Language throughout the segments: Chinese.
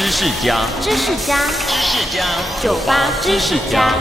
知识家，知识家，知识家，酒吧知识家。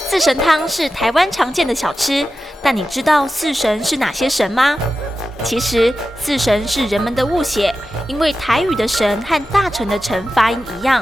四神汤是台湾常见的小吃，但你知道四神是哪些神吗？其实四神是人们的误解，因为台语的神和大臣的臣发音一样。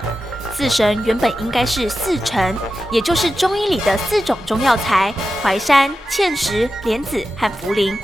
四神原本应该是四神，也就是中医里的四种中药材：淮山、芡实、莲子和茯苓。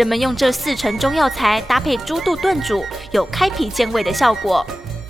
人们用这四成中药材搭配猪肚炖煮，有开脾健胃的效果。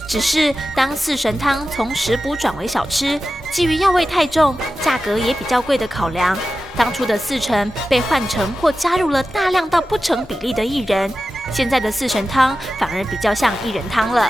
只是当四神汤从食补转为小吃，基于药味太重、价格也比较贵的考量，当初的四神被换成或加入了大量到不成比例的薏仁，现在的四神汤反而比较像薏仁汤了。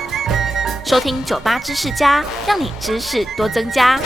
收听酒吧知识家，让你知识多增加。